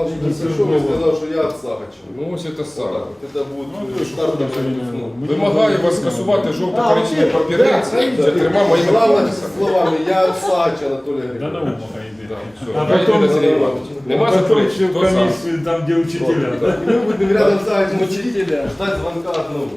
Иванович пришел и сказал, что я от Сахачева. Ну ось це Вот так саме. вот. Это будет Ну, э, это стартовый что, ну, Вимагаю вас скасувати жовто-коричневі А, папірець да, за трьома моїми Главное, підписами. словами, я от Сахача Анатолий Да на Григорьевич. умаха йди. Да, все. А Хай потом- йде Сергій Іванович. Нема Потом заперечень? ще в Хто за? комісію, там, де учителя. да? И мы будем рядом с Сахачем учителя ждать звонка от нового.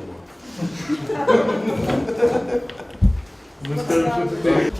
Ми скажемо, що ти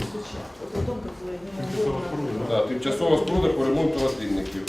Да, Тимчасова споруда по ремонту годинників.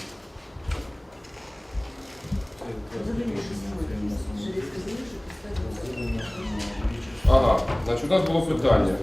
Ага, значить у нас було питання.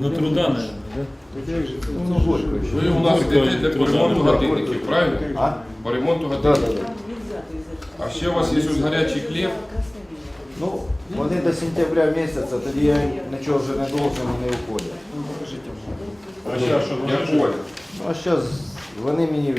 на труда, наверное, Ви у нас йдете по ремонту годинників, правильно? А? По ремонту годинників. А ще у вас є ось гарячий хліб. Ну, вони до сентября місяця, тоді я нічого вже не должен, вони уходять. А зараз що, Я понял. Ну, а зараз вони мені,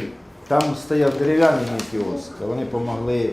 там стояв дерев'яний кіоск, а вони допомогли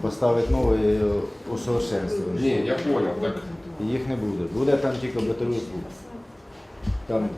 поставити новий е. Ні, я понял. Так їх не буде. Буде там тільки батарею Там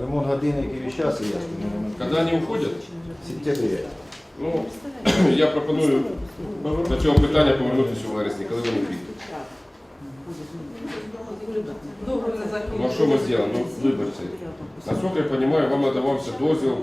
ремонт годинників і зараз і я коли вони уходять, В сентябрі. ну я пропоную до цього питання повернутися у вересні, коли вони підуть. Ну а що ми зробимо? Ну, вибачте. Наскільки я розумію, вам надавався дозвіл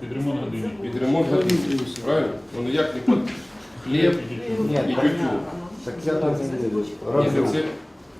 Під ремонт години. під ремонт годинників, правильно? Ну ніяк не під хліб і тютю. так я так не Ні, ну це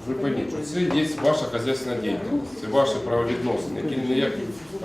ви пойміть, це є ваша хазяйська діяльність, це ваші правовідносини, які ніяк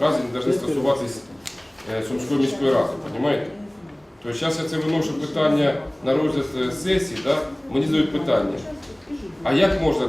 разі не повинні стосуватись е, Сумської міської ради, розумієте? Тобто зараз я це виношу питання на розгляд е, сесії, да? мені задають питання, а як можна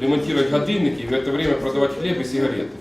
ремонтувати годинники і в це время продавати хліб і сигарети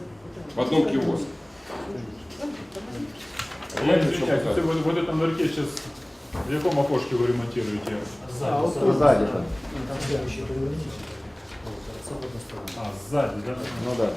в одному кіоску? Понимаете, в чому Извиняюсь, це вот, вот этом ларьке сейчас в якому окошке ви ремонтуєте? Ззаді там. А, сзади, да? Ну так.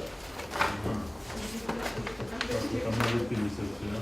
Как вы там налепились да?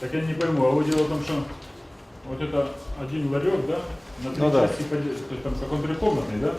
Так я не пойму, а вот дело в том, что вот это один ларек, да? На три Ну да. части поде- то есть там как он трехкомнатный, да?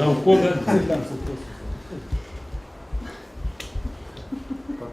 А у входа?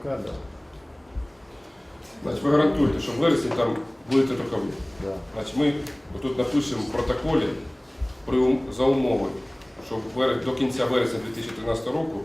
Пока, да. Значить, ви гарантуєте, що в вересні там будете тільки ви. да. Значить, ми тут напишемо в протоколі при ум- за умови, що в вере- до кінця вересня 2013 року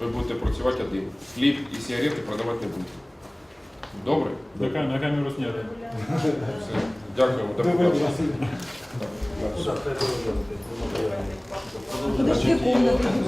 ви будете працювати один. Хліб і сигарети продавати не будете. Добре? На, кам- на камеру снято. Все. Дякуємо. До побачення.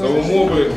За умови.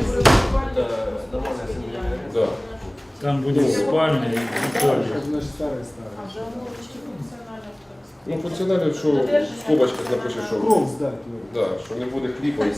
Там будет спальня и туалет. Ну, функціонально, що в скобочках напише, що, да, що не буде хліба і.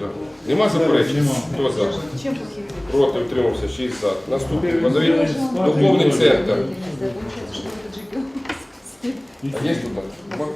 Да. Нема заперечень? Нема. Хто за? Проти утримався, 6 за. Наступний. Позовіть духовний центр. А є тут? так? Нема?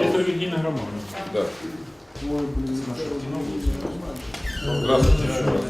Есть религийная громада. Да. Здравствуйте еще раз.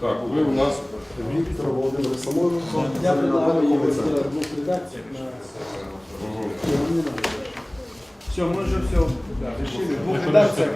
Так, ви у нас Віктор Володимир Самойленко. Я предлагаю сделать центр. в двух редакциях на... мгм. Все, мы уже все решили. В двух Це- редакциях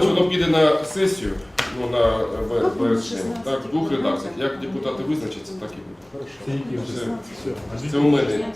це- воно піде на сесію, ну на в- вересні, так, в двох редакціях. Як депутати визначаться, так і буде. це вже? Це, у мене.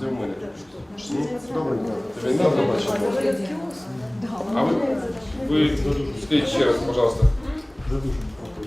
Це у мене. Ну, не треба бачити. А ви, ви скажіть ще раз, пожалуйста.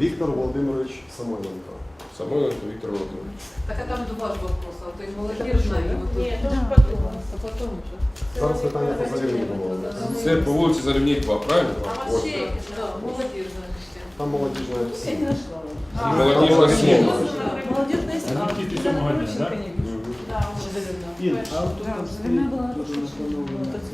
Віктор Володимирович Самойленко. Самойленко Віктор Володимирович. Так а там два вопроса. То есть молодежная и вот Нет, это же потом. А потом уже. Зараз питання по заяві було. Це по вулиці Зарівній 2, правильно? А Ось. вообще, да, молодежная. Там молодіжна всі. Молодіжна сім. Молодежная А Никиты Сёмого дня, да? А тут там.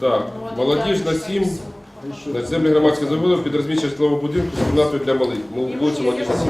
Так, молодіжна 7, на землі громадського заводу під розміщення житлового будинку з кімнатою для малих. Ну, вулиця молодіжна 7.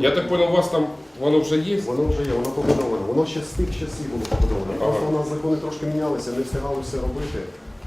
Я так зрозумів, у вас там воно вже є? Воно вже є, воно побудоване. Воно ще з тих часів було побудоване. Просто у нас закони трошки мінялися, не встигали все робити.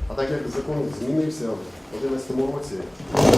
А так як закон змінився в 2011 році,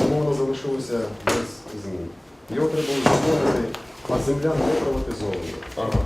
тому воно залишилося без змін. Його треба узаконити, а земля не приватизована. Ага.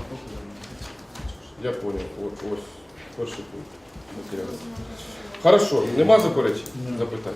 Я понял. От, ось перший пункт. матеріали. Хорошо, нема заперечень? Запитань?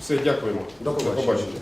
Все, дякуємо. До побачення.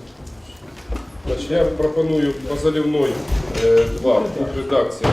Значить, я пропоную по заливной 2 в редакції.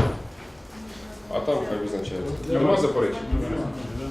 А там хай визначається. Нема заперечень?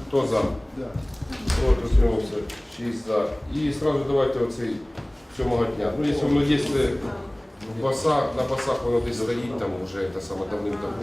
Хто за? Проти утримався 6 за. І одразу давайте оцей сьомого дня. Ну, якщо воно є е, в басах, на басах воно десь стоїть там вже це саме давним-давно.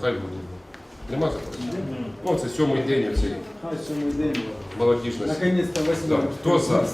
Хай буде. Нема заперечень? Ну, це сьомий день оцей Хай сьомий день. молодіжності. Наконец-то Да. восьмой. Хто за?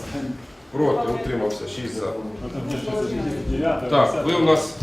Проти, утримався, 6 за. Ну, там Так, ви у нас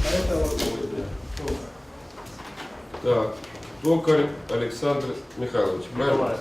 так, Токар Олександр Михайлович, правильно? Николаев,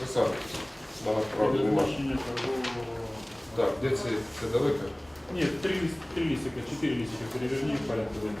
Михайлович. Торгового- Так, де це? Це далеко? Нет, три, лист- три листика, четыре листика переверни в порядке времени.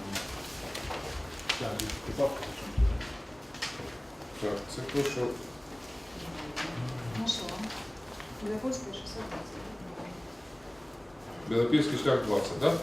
Так, ты папку зачем туда? Так, це то, що Нашла. Білопольська 60. Білопільський шлях 20, так? Да?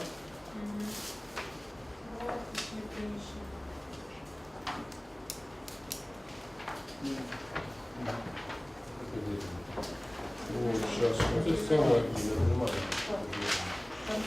Ну, зараз, що це саме.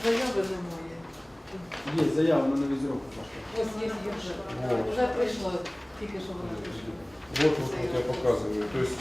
Там заяви немає. Есть заява на новизировку пошла. Ось є є вже. Вот. Вже прийшло, тільки що вона прийшла. Вот, вот, вот я показываю. То есть,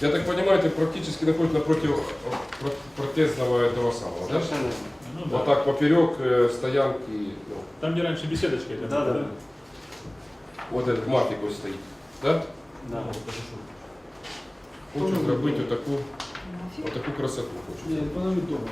я так понимаю, ты практически находишься напротив про- протезного этого самого, да? Ну, да. Вот так поперек э, стоянки, ну, Там, где раньше беседочка. это Да, было, да. вот этот матик ось стоит, да? Да. Хочу зробити отаку, отаку красоту. Хочу. Нет, поновить дома.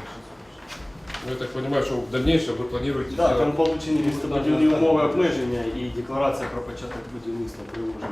Ну, я так понимаю, що в дальнейшем ви плануєте Да, там делать- получені містобудівні умови обмеження і декларація про початок будівництва приложена.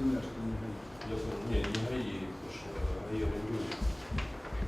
Земля, что не горит.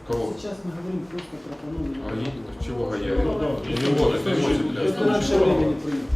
Кого? Сейчас мы говорим просто про поновление. ГАИ? Чего ГАИ? Ну, да, Ну, вот, это его земля. Это раньше времени принято.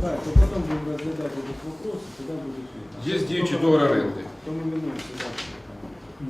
Так, то потом будем разглядать этот вопрос, и тогда будет видно. Є діючий договор оренди. То мы вернемся, да.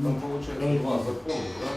Там получается два закона, да?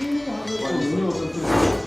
Ну, у него там тоже-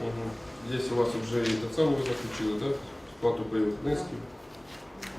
Угу. Здесь у вас уже и этот самый вы заключили, да? Сплату боевых внесків.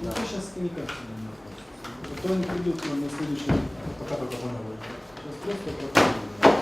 Ну, ты сейчас никак не находишься. То они придут к нам на следующий день. Пока только поновлено. Сейчас просто пропонуем.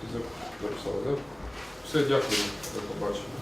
Ти за- записала, да? Все, дякую. До побачення.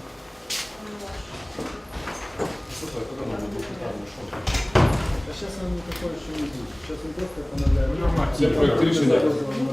А сейчас он никакой еще не будет. Сейчас он просто поновляет. Це проект рішення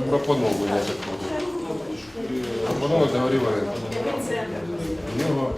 про поновлення закону. Пропонує договорів оренди. В нього...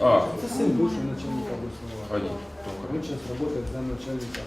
А, Это сын бывший начальника областного. а ні, Он токар. сейчас работает за начальника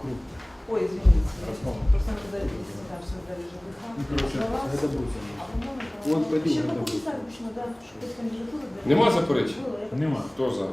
Круг. Ой, извините. Просто мы когда да, все дали ЖКХ. Ну, короче, это будет. Он пойдет, это будет. Нема заперечень? Нема. Хто за?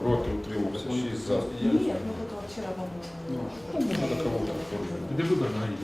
Проти утримався. Шість за. Нет, ну вот вчера, по-моему. Надо кого-то оформити. Ты выбор на не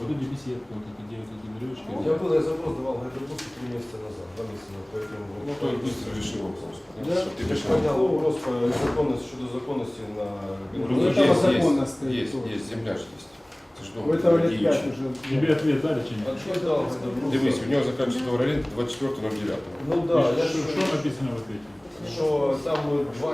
Вот эти беседки, вот эти делают эти веревочки. Я был, я запрос давал Гайдабусу три месяца назад, два месяца назад, поэтому... Ну, то есть быстро решил вопрос. Да, Что ты я решил? поднял вопрос по законности, щодо законности на... Ну, Ну, есть, это есть, законно есть, стоит есть, тоже. есть, земля ж есть. Це ж У дом этого лет діючий. пять уже. Тебе ответ дали, чем А что дал Гайдабусу? Дивись, у нього закінчується договор оренди 24.09. Ну да, я что, ж... что написано в ответе? Що там два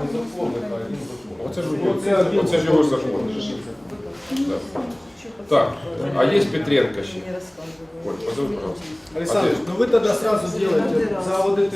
незаконних, а один законний. Оце ж, Ну, це один оце ж його закон. Да. Так, а есть Петренко еще? Ой, позови, пожалуйста. Александр, ну вы тогда сразу делаете за вот ОДТ,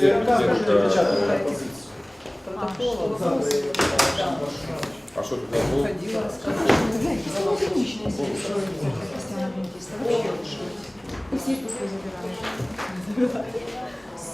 а что тут было?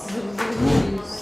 Все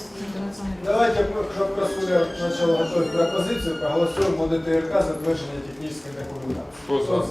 Давайте, щоб Красуля начал готовить пропозицию, проголосуємо ОДТРК затвердження технічної документації. Хто за?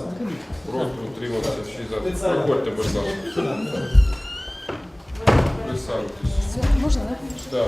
Проти утримався, всі за. Проходьте, будь ласка. Присаджуйтесь. Можно, да? Так.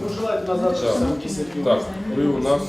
Ну, желательно завтра Так. сам 10 Так, ви у нас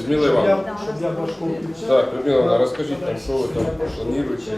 Людмила Івановна. Щоб я башку включав. Так, Людмила Івановна, розкажіть нам, що ви там плануєте.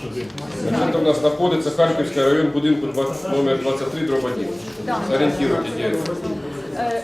Що ти? Значит, у нас знаходиться Харківський район будинку 20, номер 23, дроб 1. Да. Сориентируйте, где это.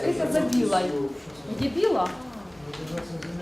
Это за Билой. Где Била?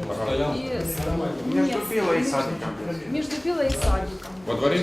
Ага. И с- Между Билой и садиком. Между Билой и садиком. Во дворе?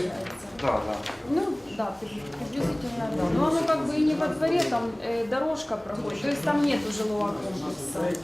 Ну, да, приблизительно, да. Но оно как бы и не во дворе, там э, дорожка проходит, то есть там нету жилого комплекса.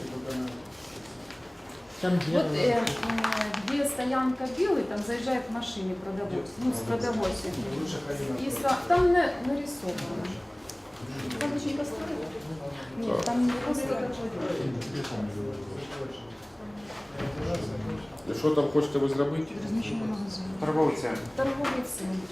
Вот э, м, где стоянка Билы, там заезжает к машине продавец, ну, с продовольствием. И сра- там на- нарисовано. Там очень построено? Нет, там не построено. Що там хочете ви зробити? Торговый центр.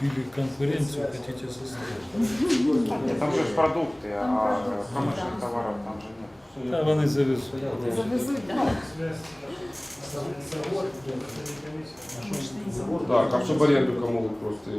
Били конференцию хотите составить? Там же ж продукти, а да. товарів там же нет. Та вони завезуть. Завезуть, так. Так, а що в оренду кому ви просто?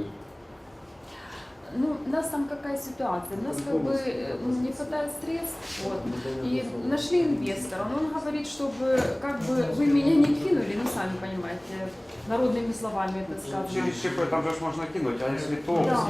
Ну, у нас там какая ситуация? У нас как бы э, ну, не хватает средств, вот, и нашли инвестора, но он говорит, чтобы как бы вы меня не кинули, ну, сами понимаете, народными словами это сказано. Через ЧП там же можно кинуть, а если то, Да,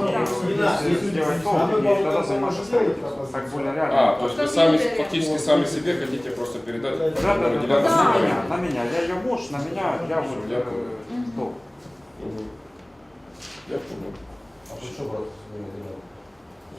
да. если сделать то, и тогда заниматься. Так более реально. А, то есть вы сами, фактически сами себе хотите просто передать Да, да, да, на меня, на меня. Я ее муж, на меня, я вот Я э, то. Мгм. Я понял. А що брати сьогодні?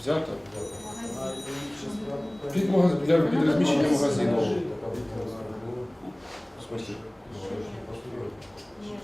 Взято? Під, магаз... для... під розміщення магазину. В смысле?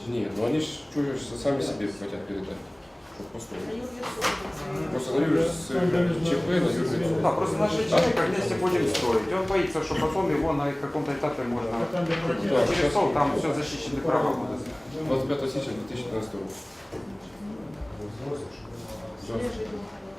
Ні, ну они ж чуєш, сами себе хотят передать, щоб построить. Просто на Юрий с э, ЧП, на Юрий Да, просто наши человека вместе будем строить. И он боится, что потом его на каком-то этапе можно Да, через сейчас- стол, там все защищены права будут. 25 січня 2014 року. Да.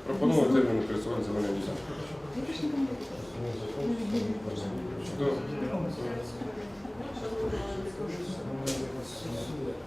Пропоную термін користування земельним ділянкою. До,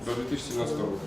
до 2017 року.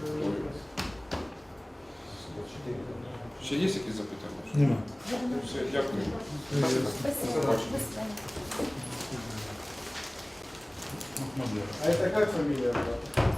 Ще є якісь запитання? Нема. Все, дякую. Спасибо. А это как фамилия?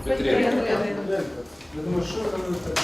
Петренко. Я думаю, что это надо так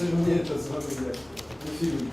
Это мне это звонили. Фильм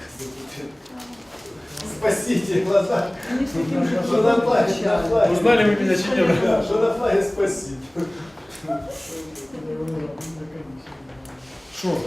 Спасите глаза. Что на флаге, на флаге. Узнали вы меня, чи нет? Да, что на флаге спасите. Що?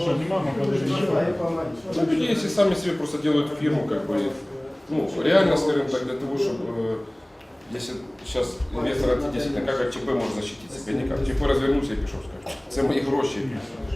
Что, не мама, флаге помогите. Ну, люди, если сами себе просто делают фирму, как бы, ну, реально, скажем так, для того, чтобы, если сейчас инвестор от 10, как от ЧП может защитить себя? Никак. ЧП развернулся и пішов, скажем. Це мої гроші.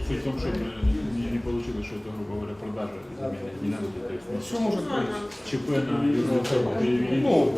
Суть в том, что не, не получилось, что это, грубо говоря, продажа земельных ділянок. То есть, ну, Все может быть. ЧП на перевели. Ну,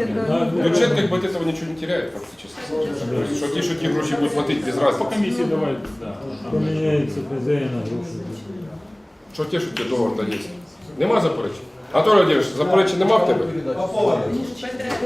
бюджет как бы от этого ничего не теряет фактически. То есть, что те, что те гроши будут платить без По разницы. комиссии давай, да. Поміняється хазяїна гроші. Що те, що тебе долар дається. Нема заперечень? Анатолій Володимирович, заперечень нема в тебе?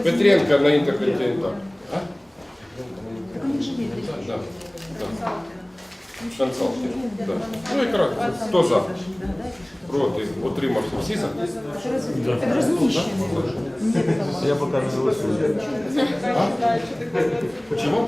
Петренко на Інтерконтиненталь. А? Да. Да. Консалтинг. Да. Ну і кратко. Хто за? Проти? Утримався. Всі за? Я поки не голосую. Знімаю.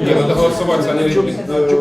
Ні, треба голосувати, а не. Чому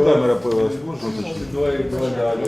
камера появилась? Можна уточнити?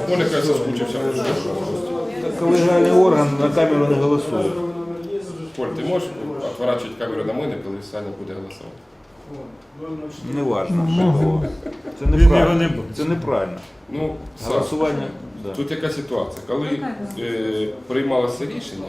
Коля, каже, соскучився. Колегіальний орган на камеру не голосує. Коль, ти можеш відворачувати камеру на мене, коли Саня буде голосувати? Не важно. Це Він його неправильно. Це неправильно. Ну, Голосування. да. Тут яка ситуація? Коли е, приймалося рішення,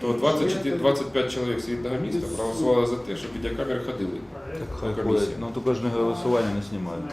то 24, 25 чоловік з рідного міста проголосували за те, щоб відеокамери ходили. Так хай ходять. Ну то кожне голосування не знімають.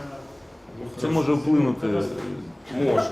Ну, Це хорошо. може вплинути. Може.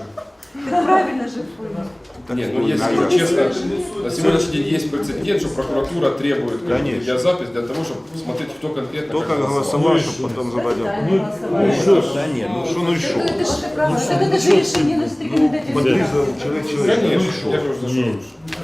Правильно же вплинул. Так, Ні, ну вплине. если честно, на сегодняшний день есть прецедент, что прокуратура требует как бы, Конечно. видеозапись для того, чтобы смотреть, кто конкретно Хто як голосував, щоб потім задати. Ну, що ж? Та ні, ну що, ну і що? Это же правда. Так это же решение носит рекомендательный Подрізав чоловік чоловік. Ну і Конечно, що? я же уже Ні.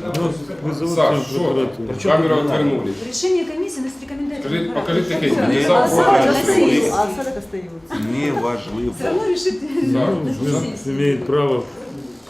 зашло. Ну, вызовут Саш, там что? прокуратуру. Камеру отвернули. Решение комиссии носит рекомендательный Скажи, характер. покажи Что такие, всё? не Ні, за, А проти. сам проти. сессии. А осадок остается. Неважливо. Все равно решит Да. Он имеет право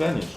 Конечно.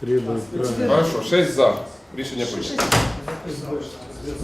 требовать права. Хорошо, 6 за. Рішення прийнято.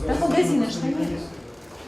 Там магазина что нет.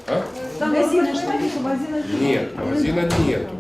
А? Магазина что нет, магазина что Нет, магазина нету.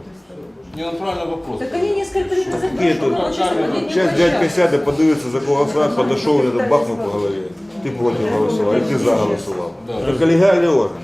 Не, ну правильный вопрос. Так они несколько лет назад Какие тут? Сейчас дядька сяде, подивиться за голосувати, подійшов, я бахнув по голові. Ти проти голосував, і ти за голосував. Це колегіальний орган.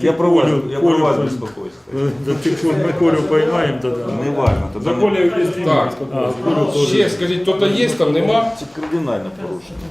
Я про вас, я про вас беспокоюсь. До тех пор мы Колю поймаем тогда. Не важно, За тоді Колю есть. Так. А, Колю тоже. Ще скажіть, хто-то є там, нема? це кардинальне порушення.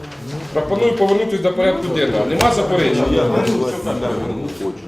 Пропоную повернутися до порядку денного. Нема заперечень? Я голосувати не не хочу.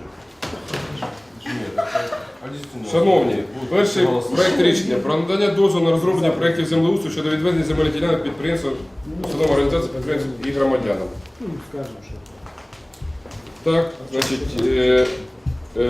Шановні, перший проект рішення про надання дозволу на розроблення проєктів землеустрою щодо відведення земельних ділянок підприємства, установ організації підприємств і громадянам. Ну. Так, значить, е, е,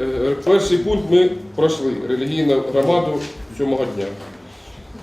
е, перший пункт ми пройшли релігійну громаду сьомого дня.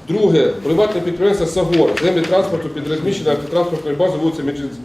Друге, приватне підприємство Сагор, землі транспорту під розміщення автотранспортної бази вулиця Мінджин-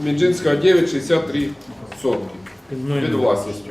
Мінджинська 9, 63 сотки під власністю.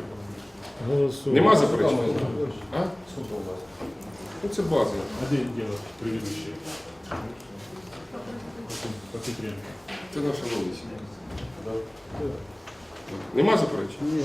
Нема заперечень? А? Ну це база. А где дело предыдущее? По Це наша вулиця. Нема заперечень? Ні,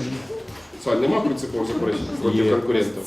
Саль, нема принципових заперечень проти Є. конкурентів?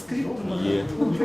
Є.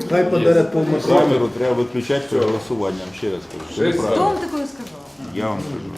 Хай подарять повністю. Камеру треба виключати перед голосуванням, ще раз кажу. Це неправильно. вам такое сказал? Я вам кажу.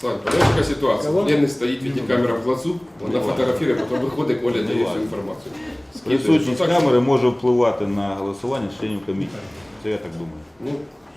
Сань, понимаешь, яка ситуація? Ленин стоїть відеокамера в глазу, вона фотографує, потім виходить, Коля дає всю інформацію. Скидає. Присутність Ну, так, камери може впливати на голосування членів комісії. Це я так думаю. Ну,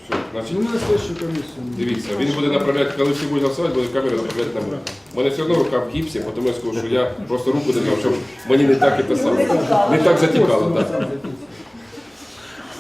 все, значить, Ну, на слідчу комісію. дивіться, він буде направляти, коли всі будуть голосувати, буде камеру направляти на мене. У мене все одно рука в гіпсі, тому я скажу, що я просто руку не дав, щоб мені не так і писали. Не так затікало, так.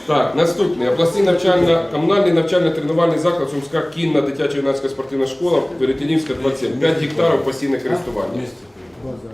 Так, наступне. Обласний навчально, комунальний навчально-тренувальний заклад Сумська кінна дитяча юнацька спортивна школа, Перетинівська 27. 5 гектарів постійне користування. Базар.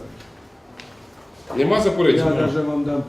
Нема Я заперечень? даже вам дам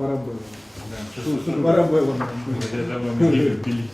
не пилить.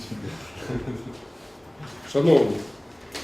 Шановні,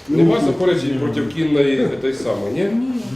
нема заперечень проти кінної той самої, ні?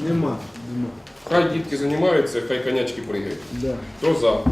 Нема. Нема. Хай дітки займаються, хай конячки пригають. Да. Хто за?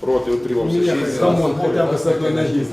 Проти утримався 6 за. хамон хотя бы с одной ноги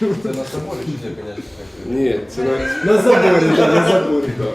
Це на соборі чи де, конечно? Ні, це на... На заборе, да, на заборе. Да.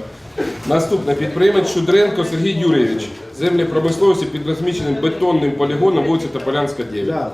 Наступне підприємець Шудренко Сергій Юрійович. Землі промисловості під розміщеним бетонним полігоном вулиця Тополянська 9. Да.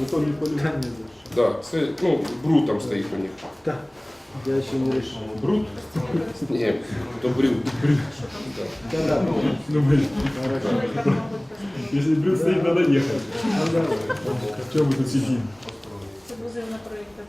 Бетонный полигон не зашел. Да, це, ну, бруд там стоїть у них. Да. Я еще не решил. Брут? Ні, то брюд. Да, да. Думаешь, если брют стоит, надо ехать. Чем мы тут сидим? Це буде на проєктах.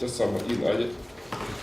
Це саме. Інна, а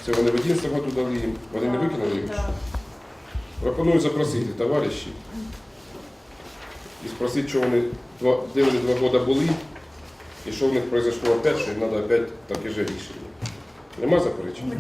це вони в 11 году дали їм. Вони не викинули їх? Так. Пропоную запросити товаришів і спросити, що вони два, де вони два роки були, і що в них произошло опять, що їм треба опять таке же рішення. Нема заперечень?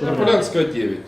Тополянська 9,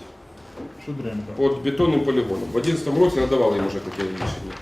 Шудренко. під бетонним полігоном. В 11 році надавали їм вже таке рішення.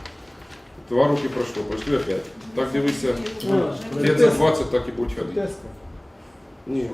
Два роки пройшло, пройшли опять. Так дивися, лет за 20 так і будуть ходити. Теска. Ні,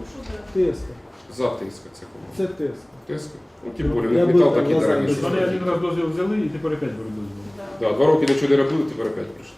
Теска. за тиска це кому. Це теска. Теска? Ну, тим більше, Я метал був такий там дорогий. глазами. що Вони один раз дозвіл взяли і тепер опять беруть дозвіл. Да, два роки нічого не робили, тепер опять прийшли.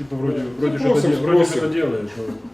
Типа вроде, вроде Спросим, что-то, вроде спросим. что-то делаешь.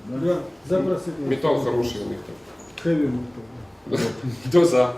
да? Да. Запросить. Метал хороший у них там. Хэви метал. Хто за?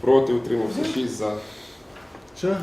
Проти утримався, 6 за. Що?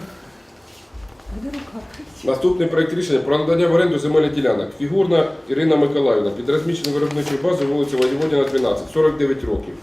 Наступний проект рішення про надання в оренду земельних ділянок. Фігурна Ірина Миколаївна під розміщеною виробничою базою вулиця Воєводіна 12, 49 років.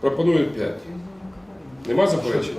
Пропоную 5. Нема заперечень?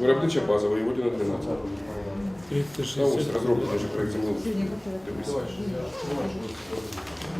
Виробнича база Воєводіна 12. Та ось розроблений вже проект землеустрою.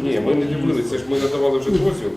Ні, ми не дивилися, це ж ми надавали вже дозвіл,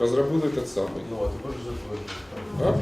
розробили те саме. Ну, а тепер вже. А?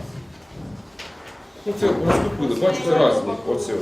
Ну це розкупили, бачите, разні. Оце ось.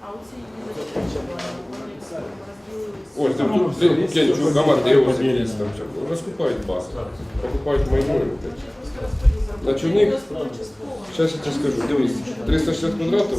А оці Ось тут тут Кенчук, Амадеус, якісь там Розкупають бази. Покупають майно. Значить, у них, зараз я тебе скажу, дивись, 360 квадратів,